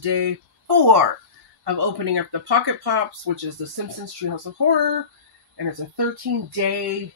day four of opening up the Pocket Pops, which is the Simpsons Treehouse of Horror, and it's a 13 day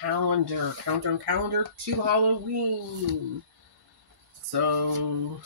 calendar, countdown calendar to Halloween. So,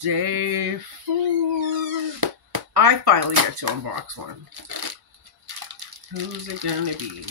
day four. I finally get to unbox one. Who's it gonna be?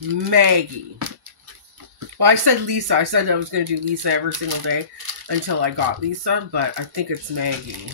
Maggie. Well, I said Lisa. I said I was gonna do Lisa every single day until I got Lisa, but I think it's Maggie.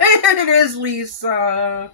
And it is Lisa.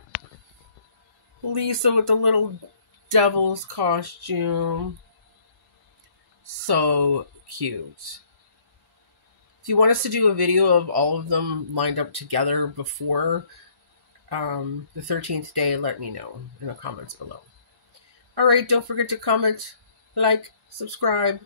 Lisa with the little devil's costume. So cute. If you want us to do a video of all of them lined up together before um, the 13th day, let me know in the comments below. All right, don't forget to comment, like, subscribe,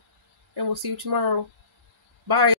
and we'll see you tomorrow. Bye.